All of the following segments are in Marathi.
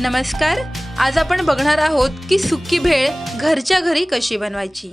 नमस्कार आज आपण बघणार आहोत की सुकी भेळ घरच्या घरी कशी बनवायची.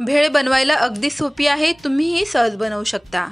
भेळ बनवायला अगदी सोपी आहे तुम्हीही सहज बनवू शकता.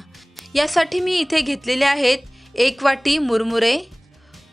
यासाठी मी इथे घेतलेले आहेत एक वाटी मुरमुरे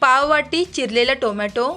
पाव वाटी चिरलेला टोमॅटो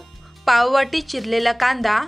पाव वाटी चिरलेला कांदा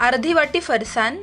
अर्धी वाटी फरसाण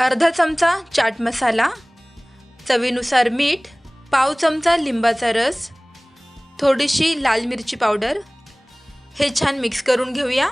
अर्धा चमचा चाट मसाला चवीनुसार मीठ पाव चमचा लिंबाचा रस थोडीशी लाल मिरची पावडर हे छान मिक्स करून घेऊया.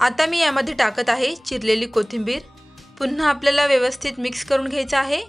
आता मी यामध्ये टाकत आहे चिरलेली कोथिंबीर. पुन्हा आपल्याला व्यवस्थित मिक्स करून घ्यायचं आहे.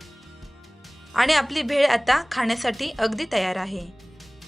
आणि आपली भेळ आता खाण्यासाठी अगदी तयार आहे.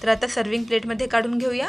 तर आता सर्विंग प्लेटमध्ये काढून घेऊया.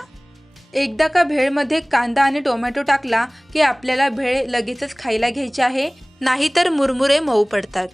एकदा का भेळमध्ये कांदा आणि टोमॅटो टाकला की आपल्याला भेळ लगेचच खायला घ्यायची आहे नाहीतर मुरमुरे मऊ पडतात.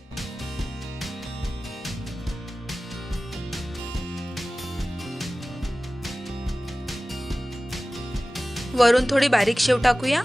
वरून थोडी बारीक शेव टाकूया.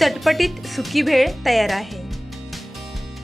चटपटीत सुकी भेळ तयार आहे.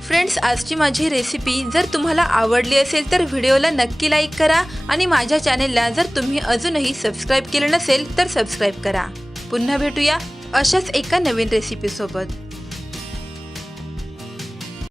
फ्रेंड्स आजची माझी रेसिपी जर तुम्हाला आवडली असेल तर व्हिडिओला नक्की लाईक करा आणि माझ्या चॅनेलला जर तुम्ही अजूनही सबस्क्राईब केलं नसेल तर सबस्क्राईब करा. पुन्हा भेटूया अशाच एका नवीन रेसिपीसोबत